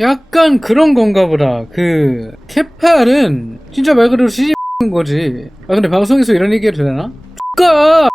약간 그런 건가 보다. 그 케팔은 진짜 말 그대로 시집 거지. 아 근데 방송에서 이런 얘기해도 되나? X가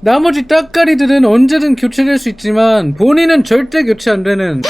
나머지 따까리들은 언제든 교체될 수 있지만 본인은 절대 교체 안 되는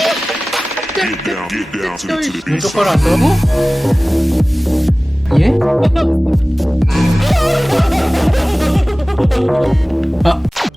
Get down, get down to the, to the 눈 east 똑바로 side. 안 떠고? 예?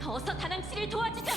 어서 다낭 씨를 도와주자.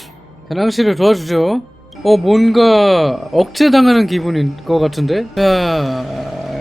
다낭 씨를 도와주죠. 어 뭔가 억제당하는 기분인 것 같은데. 자,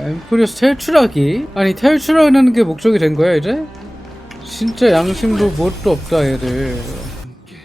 엠프리어스 탈출하기. 아니 탈출하는 게 목적이 된 거야 이제? 진짜 양심도 뭣도 없다 얘들.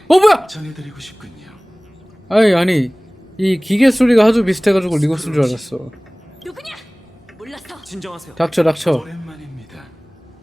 어 뭐야? 전해드리고 싶군요. 아니 아니 이 기계 소리가 아주 비슷해가지고 리고스인 줄 알았어. 누구냐? 몰랐어. 진정하세요. 닥쳐 닥쳐. 오랜만입니다.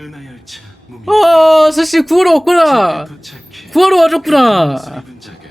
은하 열차 무미. 아 스시 구하러 왔구나. 도착해. 구하러 와줬구나. 수리분자가 분에게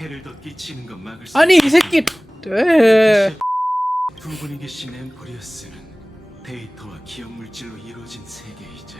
해를 더 끼치는 것 막을 수. 아니 이 새끼. 에. 두 분이 계신 엠포리어스는 데이터와 기억 물질로 이루어진 세계이자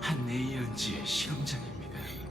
한 에이언지의 실험장입니다.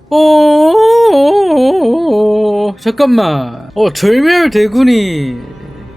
어 잠깐만 어 절멸 대군이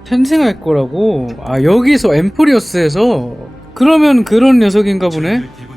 탄생할 거라고 아 여기서 엠포리어스에서 그러면 그런 녀석인가 보네 저희를 대군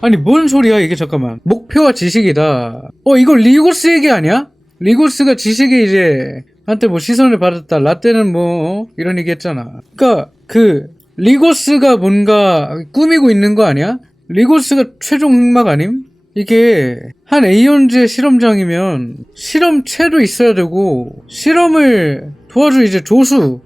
아니 뭔 소리야 이게 잠깐만 목표와 지식이다 어 이거 리고스 얘기 아니야? 리고스가 지식에 이제 한테 뭐 시선을 받았다 라떼는 뭐 이런 얘기 했잖아 그니까 그 리고스가 뭔가 꾸미고 있는 거 아니야? 리고스가 최종 흑막 아님? 이게 한 에이온즈의 실험장이면 실험체도 있어야 되고 실험을 도와줄 이제 조수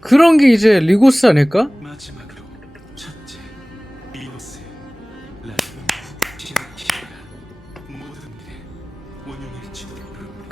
그런 게 이제 리고스 아닐까?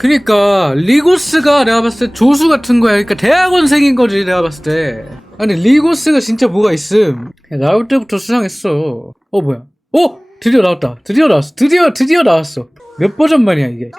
그니까 리고스가 내가 봤을 때 조수 같은 거야. 그러니까 대학원생인 거지 내가 봤을 때. 아니 리고스가 진짜 뭐가 있음. 나올 때부터 수상했어. 어 뭐야? 어 드디어 나왔다. 드디어 나왔어. 드디어 드디어 나왔어. 몇 버전 만이야 이게?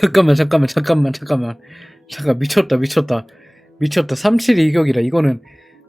잠깐만 잠깐만 잠깐만 잠깐만 잠깐 미쳤다 미쳤다 미쳤다 372 이격이라 이거는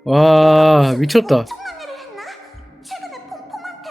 와 미쳤다. 엄청난 일을 했나? 최근에 퐁퐁한테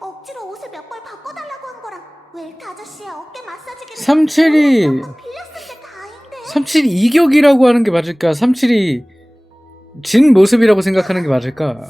억지로 옷을 몇 벌 바꿔달라고 한 거랑 웰트 아저씨의 어깨 마사지기를 372 한번 빌렸을 때 다인데 372 이격이라고 하는 게 맞을까? 372진 모습이라고 생각하는 게 맞을까?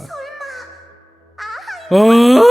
어? 연락의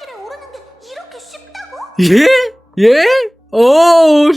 길에 오르는 게 이렇게 쉽다고? 예? 예? 어, 어,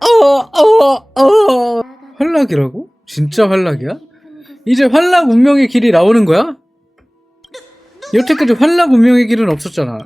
어, 어, 어. 활락이라고? 진짜 활락이야? 이제 활락 운명의 길이 나오는 거야? 여태까지 활락 운명의 길은 없었잖아.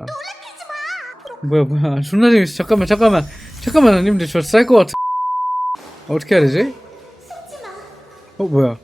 뭐야, 뭐야. 존나 재밌어. 잠깐만, 잠깐만. 잠깐만, 아님들 저 쌀 것 같아. 어떻게 해야 되지? 어, 뭐야.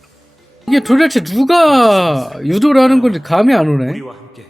이게 도대체 누가 유도를 하는 건지 감이 안 오네. 우리와 함께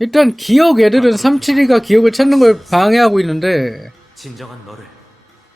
일단 기억 애들은 372가 기억을 찾는 걸 방해하고 있는데 진정한 너를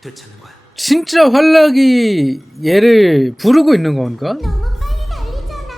되찾는 거야. 진짜 활락이 얘를 부르고 있는 건가? 너무 빨리 달리잖아.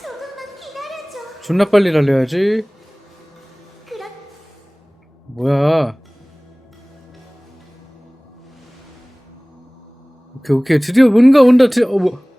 조금만 기다려줘. 존나 빨리 달려야지. 그렇 뭐야? 오케이 오케이 드디어 뭔가 온다. 드디어 어 뭐?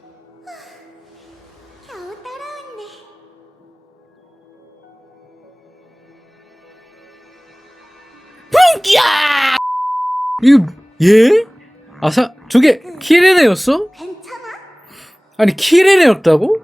예? 아사 저게 키레네였어? 아니 키레네였다고?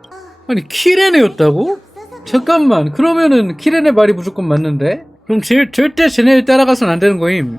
아니 키레네였다고? 없어서 잠깐만 그러면은 키렌의 말이 무조건 맞는데? 그럼 제, 절대 쟤네를 따라가선 안 되는 거임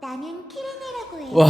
나는 키레네라고 해. 와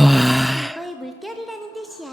과거의 물결이라는 뜻이야.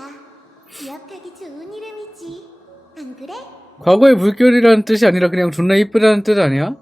기억하기 좋은 이름이지. 안 그래? 과거의 물결이라는 뜻이 아니라 그냥 존나 이쁘다는 뜻 아니야?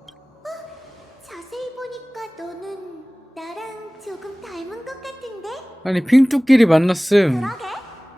조금 닮은 것 같은데? 아니 핑뚜끼리 만났음 그러게.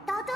너도.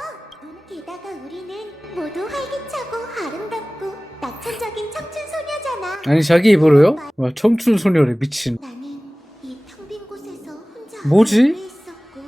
게다가 우리는 모두 활기차고 아름답고 낙천적인 청춘 소녀잖아. 아니 자기 입으로요? 와 청춘 소녀래 미친 나는 이 텅 빈 곳에서 혼자 뭐지? 오래 있었고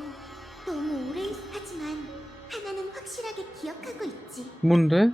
너무 오래 있- 하지만 하나는 확실하게 기억하고 있지. 뭔데?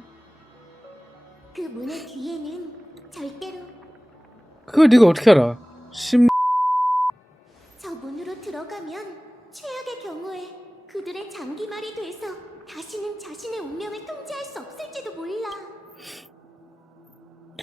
그 문의 뒤에는 절대로 그걸 네가 어떻게 알아? 심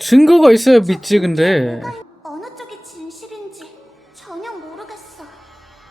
증거가 있어야 믿지 근데 어느 쪽이 진실인지 전혀 모르겠어.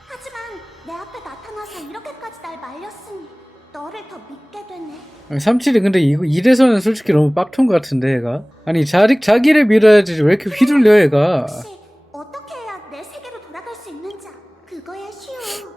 하지만 내 앞에 나타나서 이렇게까지 날 말렸으니 너를 더 믿게 되네. 아니, 삼칠이 근데 이거 이래서는 솔직히 너무 빡통 같은데 얘가 아니 자기 자기를 믿어야지 왜 이렇게 휘둘려 얘가 혹시 어떻게 해야 내 세계로 돌아갈 수 있는지 그거야 쉬워.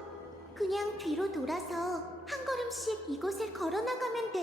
그냥 뒤로 돌아서 한 걸음씩 이곳을 걸어나가면 돼.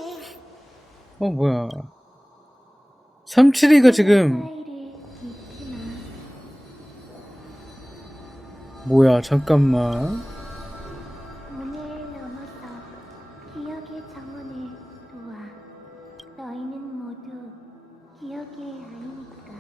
어 뭐야 삼칠이가 지금. 뭐야 잠깐만 오늘 넘어서 기억의 정원을 도와. 너희는 모두 기억의 아이니까.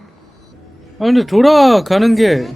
아 근데 돌아가는 게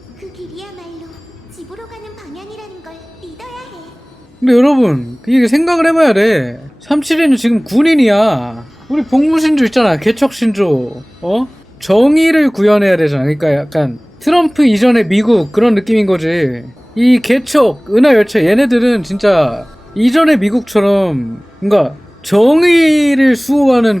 그 길이야말로 집으로 가는 방향이라는 걸 믿어야 해. 근데 여러분 이게 생각을 해봐야 돼 삼칠이는 지금 군인이야 우리 복무신조 있잖아. 개척신조. 어? 정의를 구현해야 되잖아. 그러니까 약간 트럼프 이전의 미국 그런 느낌인 거지. 이 개척 은하열차 얘네들은 진짜 이전의 미국처럼 뭔가 정의를 수호하는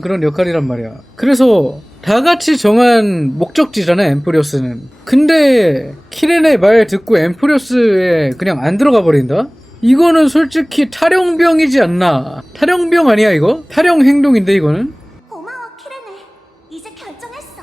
그런 역할이란 말이야. 그래서 다 같이 정한 목적지잖아 엠포리어스는. 근데 키렌의 말 듣고 엠포리어스에 그냥 안 들어가 버린다? 이거는 솔직히 탈영병이지 않나 탈영병 아니야 이거? 탈영 행동인데 이거는? 고마워 키레네. 이제 결정했어.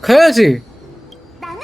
가야지 나는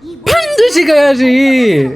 이 모든 반드시 가야지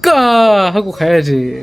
까 하고 가야지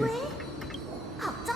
걱정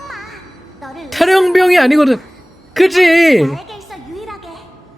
마. 너를 탈영병이 아니거든 그지 나에게 있어 유일하게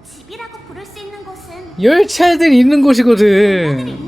집이라고 부를 수 있는 곳은 열차들이 있는 곳이거든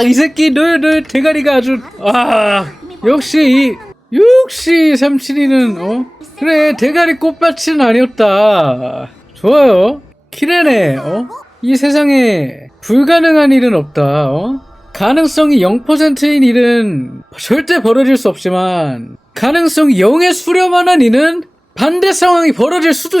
아, 이 새끼 너, 너 대가리가 아주 아 역시 이 역시 삼칠이는 어? 그래 대가리 꽃밭은 아니었다. 좋아요. 키레네 어 이 세상에 불가능한 일은 없다 어? 가능성이 0%인 일은 절대 벌어질 수 없지만 가능성이 0에 수렴하는 일은 반대 상황이 벌어질 수도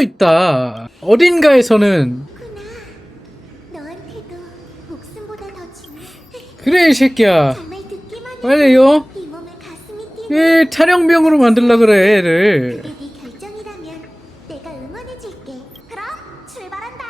있다. 어딘가에서는 목숨보다 더. 그래 이 새끼야 정말 듣기만 해도 빨리요 이 몸에 가슴이 뛰네. 에 탈영병으로 만들라 그래 그게 네 결정이라면 내가 응원해줄게. 그럼 출발한다.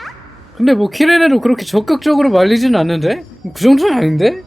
근데 뭐 키레네도 그렇게 적극적으로 말리진 않는데? 그 정도는 아닌데?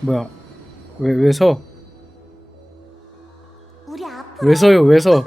뭐야 왜, 왜 서? 우리 앞으로 왜 서요 왜또 서? 수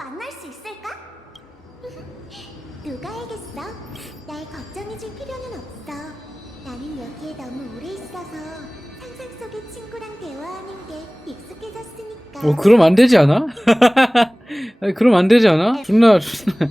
어 그럼 안 되지 않아? 아니 그럼 안 되지 않아? 존나 존나.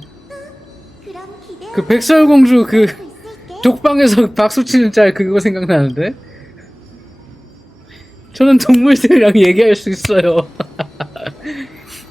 그 백설공주 그 독방에서 박수 치는 짤 그거 생각나는데? 저는 동물들이랑 얘기할 수 있어요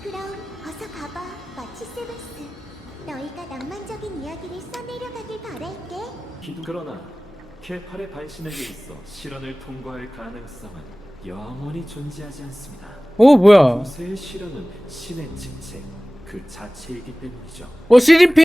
그럼 어서 가봐, 마치 세븐스. 너희가 낭만적인 이야기를 써내려가길 바랄게. 그러나 케팔의 반신에게 있어 실현을 통과할 가능성은 영원히 존재하지 않습니다. 어 뭐야 고세의 실현은 신의 직책 그 자체이기 때문이죠. 어 시진핑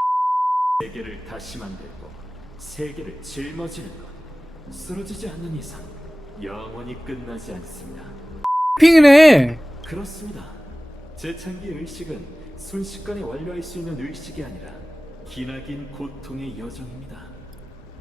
세계를 다시 만들고 세계를 짊어지는 것 쓰러지지 않는 이상 영원히 끝나지 않습니다. 핑이네 그렇습니다. 재창기 의식은 순식간에 완료할 수 있는 의식이 아니라 기나긴 고통의 여정입니다.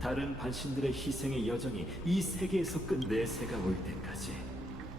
다른 반신들의 희생의 여정이 이 세계에서 끝 내세가 올 때까지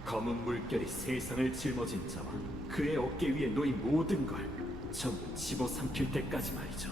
검은 물결이 세상을 짊어진 자와 그의 어깨 위에 놓인 모든 걸 전부 집어삼킬 때까지 말이죠.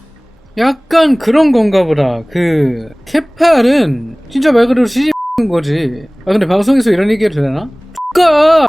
약간 그런 건가 보다. 그 케팔은 진짜 말 그대로 시집인 거지. 아 근데 방송에서 이런 얘기해도 되나? 까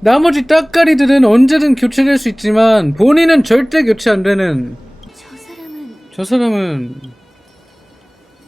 나머지 따까리들은 언제든 교체될 수 있지만 본인은 절대 교체 안 되는 저 사람은 저 사람은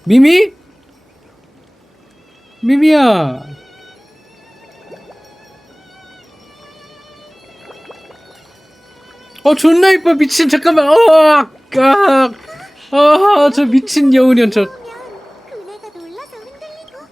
미미? 미미야. 어 존나 이뻐 미친 잠깐만 어 까. 아저 미친 여우년 저 보면 그네가 놀라서 흔들리고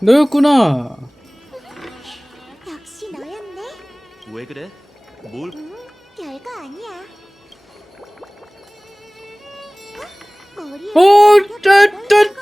너였구나. 역시 너였네. 왜 그래? 뭘 음, 별거 아니야. 어? 머리에 오, 이렇게 짜, 묻어있는 짜,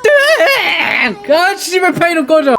짜! 아, 씨발 파이는 꺼져.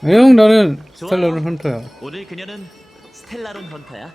형, 나는 스텔라는 헌터야. 오늘 그녀는 스텔라론 헌터야.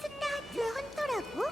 스타트 헌터라고?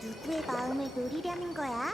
누구의 마음을 노리려는 거야?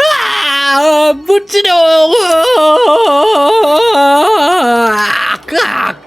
아, 못 지려. 깍.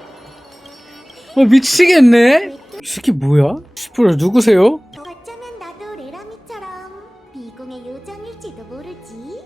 어, 미치겠네. 이 새끼 뭐야? 시프라 누구세요? 어쩌면 나도 레라미처럼 미궁의 요정일지도 모르지.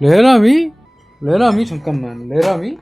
레라미? 레라미? 잠깐만. 레라미?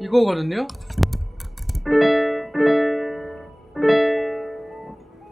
이거거든요?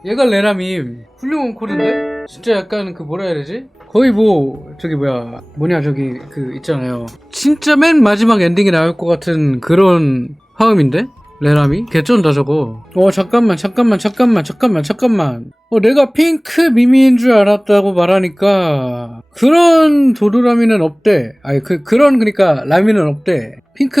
얘가 레라밈. 훌륭한 코드인데? 진짜 약간 그 뭐라 해야 되지? 거의 뭐, 저기 뭐야. 뭐냐, 저기 그 있잖아요. 진짜 맨 마지막 엔딩이 나올 것 같은 그런 화음인데? 레라미? 개쩐다 저거. 어 잠깐만 잠깐만 잠깐만 잠깐만 잠깐만. 어 내가 핑크 미미인 줄 알았다고 말하니까 그런 도도라미는 없대. 아니 그 그런 그러니까 라미는 없대. 핑크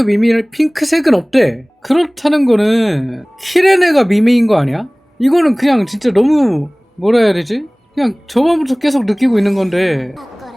미미 핑크색은 없대. 그렇다는 거는 키레네가 미미인 거 아니야? 이거는 그냥 진짜 너무 뭐라 해야 되지? 그냥 저번부터 계속 느끼고 있는 건데.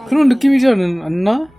그런 느낌이지 않, 않나?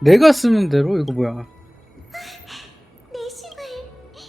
내가 쓰는 대로 이거 뭐야?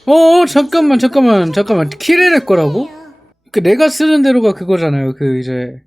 내 힘을 어 잠깐만 잠깐만 잠깐만 키레네 거라고? 그 내가 쓰는 대로가 그거잖아요. 그 이제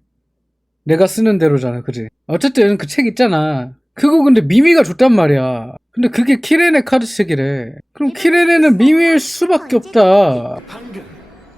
내가 쓰는 대로잖아, 그지? 어쨌든 그 책 있잖아. 그거 근데 미미가 줬단 말이야. 근데 그게 키레네 카드 책이래. 그럼 키레네는 미미일 수밖에 없다. 방금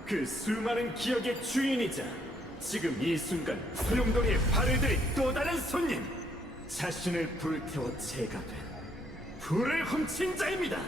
그 수많은 기억의 주인이자 지금 이 순간 소용돌이의 발을 들인 또 다른 손님 자신을 불태워 된 불을 훔친 자입니다.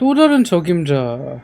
또 다른 적임자.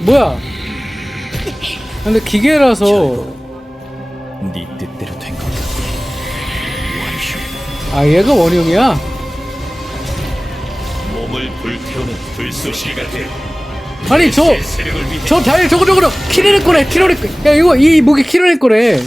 뭐야? 근데 기계라서 네 뜻대로 된 거야. 아 얘가 원흉이야? 몸을 불태우는 불쏘시개가 돼. 아니 저 저 다이 저거 저거 저거 키르네 거래 키르네 거. 야 이거 이 무기 키르네 거래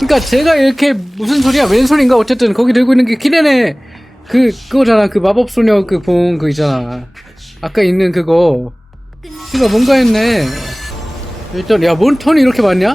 그러니까 제가 이렇게 무슨 소리야? 왼손인가? 어쨌든 거기 들고 있는 게 키르네. 그 그거잖아. 그 마법 소녀 그 봉 그 있잖아. 아까 있는 그거. 이거 뭔가 했네. 일단 야뭔 턴이 이렇게 많냐?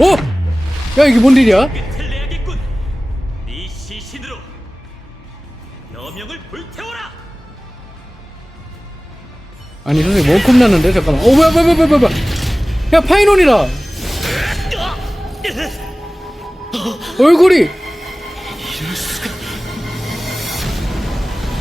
어? 야 이게 뭔 일이야. 아니 선생님 원컵 났는데? 잠깐만. 어 뭐야 뭐야 뭐야 뭐야. 야 파이논이다 얼굴이.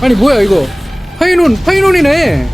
아니 뭐야 이거? 파이논 파이논이네.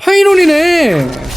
파이논이네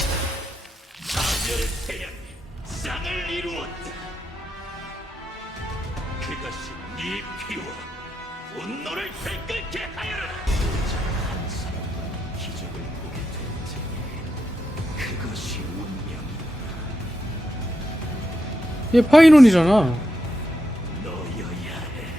얘 파이논이잖아.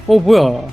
어 뭐야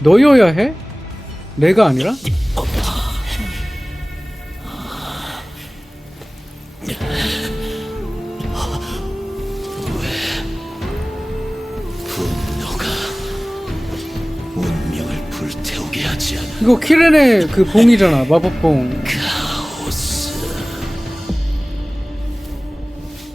너여야 해? 내가 아니라? 이거 키렌의 그 봉이잖아 마법봉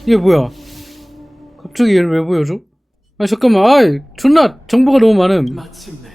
얘 뭐야 갑자기 얘를 왜 보여줘? 아 잠깐만 아이 존나 정보가 너무 많음 마침내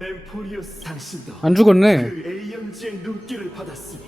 엠포리오스 당신도 안 죽었네 그 에이언즈의 눈길을 받았으니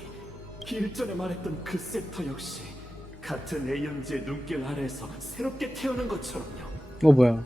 일전에 말했던 그 셉터 역시 같은 에이언즈의 눈길 아래에서 새롭게 태어난 것처럼요. 어 뭐야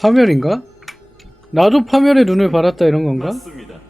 파멸인가? 나도 파멸의 눈을 받았다 이런 건가? 맞습니다.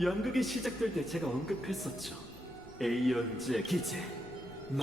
연극이 시작될 때 제가 언급했었죠. 에이언즈의 기재,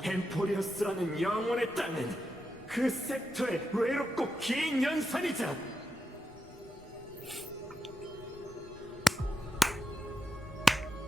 엠포리오스라는 영원의 땅은 그 섹터의 외롭고 긴 연산이자.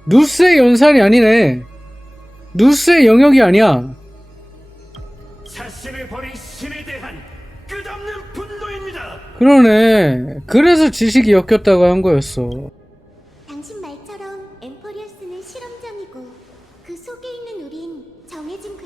누스의 연산이 아니네. 누스의 영역이 아니야. 자신을 버린 신에 대한 끝없는 분노입니다. 그러네. 그래서 지식이 엮였다고 한 거였어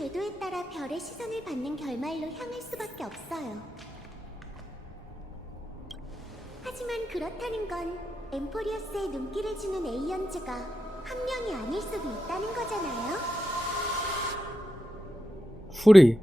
궤도에 따라 별의 시선을 받는 결말로 향할 수밖에 없어요. 하지만 그렇다는 건 엠포리어스의 눈길을 주는 에이언즈가 한 명이 아닐 수도 있다는 거잖아요. 후리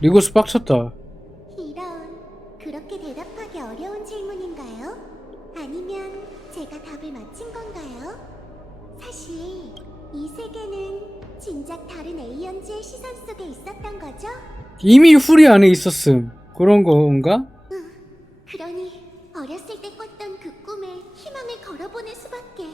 리고스 빡쳤다 이미 후리 안에 있었음 그런 건가? 그러니 어렸을 때 꿨던 그 꿈에 희망을 걸어보는 수밖에.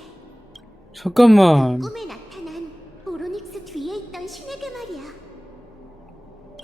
잠깐만 꿈에 나타난 오로닉스 뒤에 있던 신에게 말이야.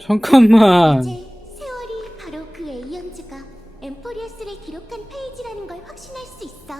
잠깐만 이제 세월이 바로 그 에이언즈가 엠포리어스를 기록한 페이지라는 걸 확신할 수 있어.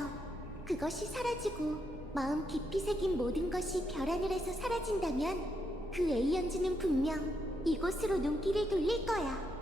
그것이 사라지고 마음 깊이 새긴 모든 것이 별하늘에서 사라진다면 그 에이언즈는 분명 이곳으로 눈길을 돌릴 거야.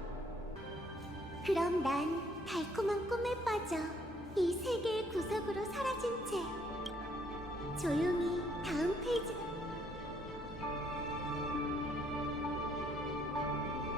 그럼 난 달콤한 꿈에 빠져 이 세계의 구석으로 사라진 채 조용히 다음 페이지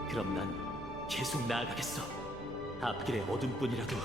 그럼 난 계속 나아가겠어. 앞길의 어둠뿐이라도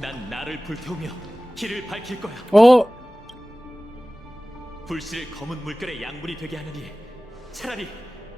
난 나를 불태우며 길을 밝힐 거야. 어? 불씨를 검은 물결의 양분이 되게 하는 일. 차라리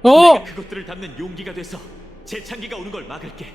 어? 내가 그것들을 담는 용기가 돼서 재창기가 오는 걸 막을게.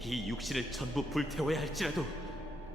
이 육신을 전부 불태워야 할지라도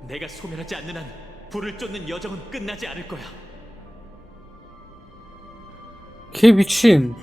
내가 소멸하지 않는 한 불을 쫓는 여정은 끝나지 않을 거야. 개 미친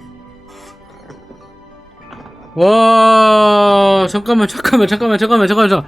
와 잠깐만 잠깐만 잠깐만 잠깐만 잠깐만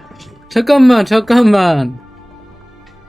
잠깐만 잠깐만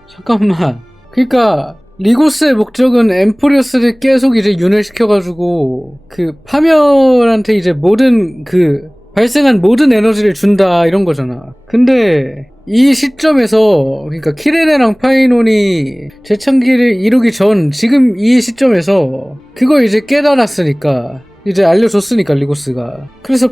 잠깐만 그니까 리고스의 목적은 엠포리어스를 계속 이제 윤회시켜가지고 그 파멸한테 이제 모든 그 발생한 모든 에너지를 준다 이런 거잖아. 근데 이 시점에서 그러니까 키레네랑 파이논이 재창기를 이루기 전 지금 이 시점에서 그걸 이제 깨달았으니까 이제 알려줬으니까 리고스가. 그래서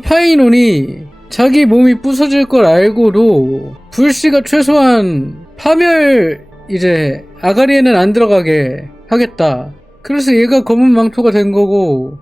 파이논이 자기 몸이 부서질 걸 알고도 불씨가 최소한 파멸 이제 아가리에는 안 들어가게 하겠다. 그래서 얘가 검은 망토가 된 거고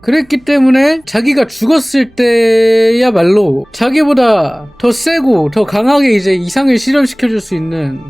그랬기 때문에 자기가 죽었을 때야말로 자기보다 더 세고 더 강하게 이제 이상을 실현시켜줄 수 있는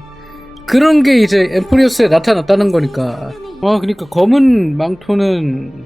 그런 게 이제 엠포리어스에 나타났다는 거니까. 아, 그러니까 검은 망토는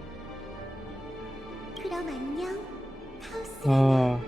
아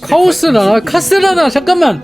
카오스나 카스라나 잠깐만.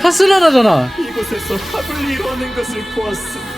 카스라나잖아. 이곳에서 합을 이루는 것을 보았습니다.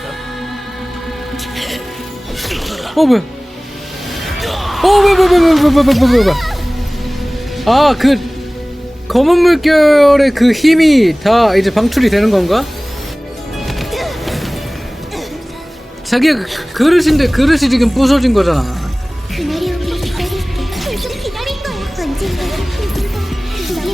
어 뭐야? 어 뭐야 뭐야 뭐야 뭐야 뭐야 뭐야 뭐야. 아그 검은 물결의 그 힘이 다 이제 방출이 되는 건가? 자기가 그- 그릇인데 그릇이 지금 부서진 거잖아.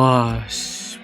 와, 씨.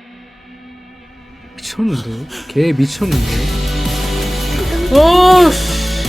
미쳤는데? 개 미쳤는데? 어, 씨.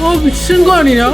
어, 미친 거 아니냐?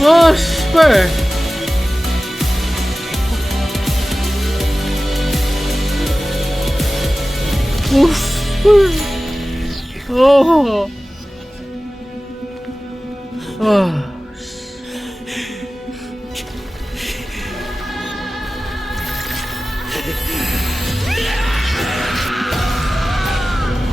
아, 씨발. 오, 씨발. 어. 아.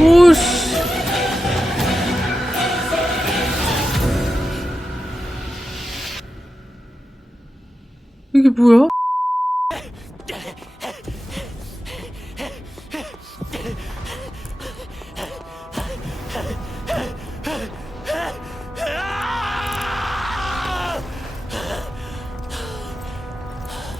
오씨. 이게 뭐야?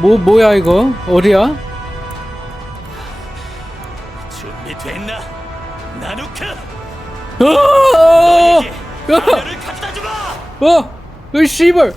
뭐 뭐야 이거? 어디야? 준비됐나? 나누카! 아! 라면을 갖다 주마! 어! 이 씨발!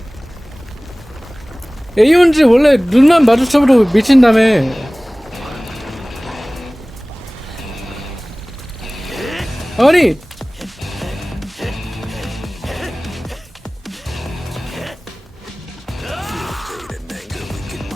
에이온즈 원래 눈만 마주쳐도 미친다며. 아니!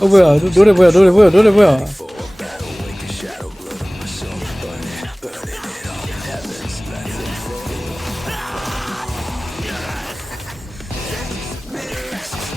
어 뭐야 노, 노래 뭐야 노래 뭐야 노래 뭐야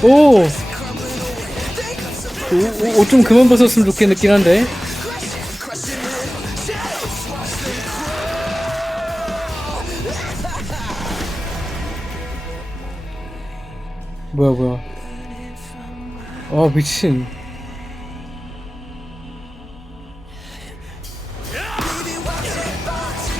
오! 옷좀 그만 벗었으면 좋겠긴 한데. 뭐야 뭐야. 아 미친.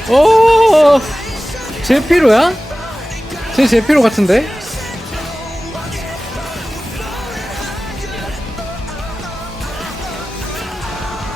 오! 제피로야? 제 제피로 같은데?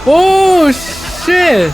오, 쉣!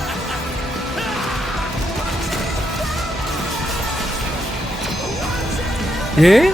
예?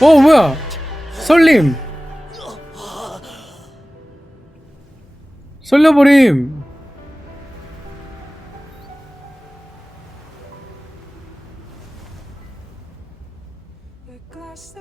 어, 뭐야? 설림! 설려버림!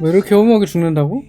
왜 이렇게 허무하게 죽는다고?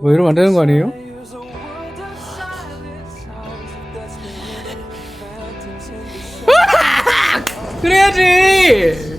뭐 이러면 안 되는 거 아니에요? 그래야지!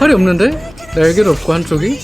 팔이 없는데? 날개도 없고 한쪽이?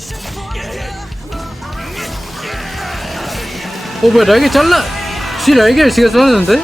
어 뭐야 날개 잘라 쥐 날개를 지가 잘랐는데?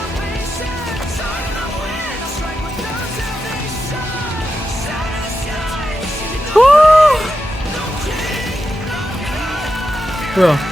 어! 뭐야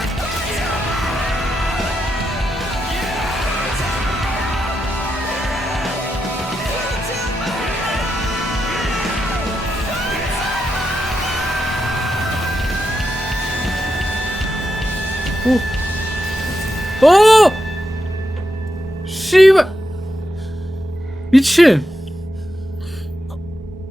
미친!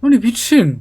아니 미친!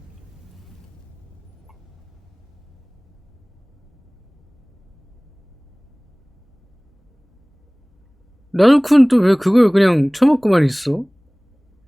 나누쿤 또 왜 그걸 그냥 처먹고만 있어?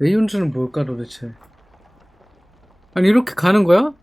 에이온즈는 뭘까 도대체? 아니 이렇게 가는 거야?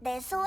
내 소원?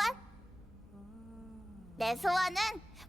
내 소원은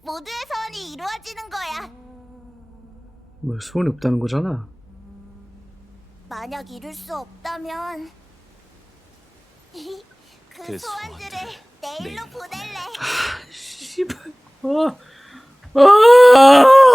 모두의 소원 이 이루어지는 거야. 뭐 소원이 없다는 거잖아. 만약 이룰 수 없다면 그, 그 소원들을 소원들을 내일로 보낼래. 씨발. 아.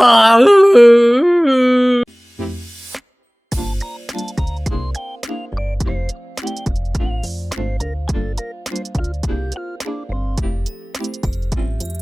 아. 으.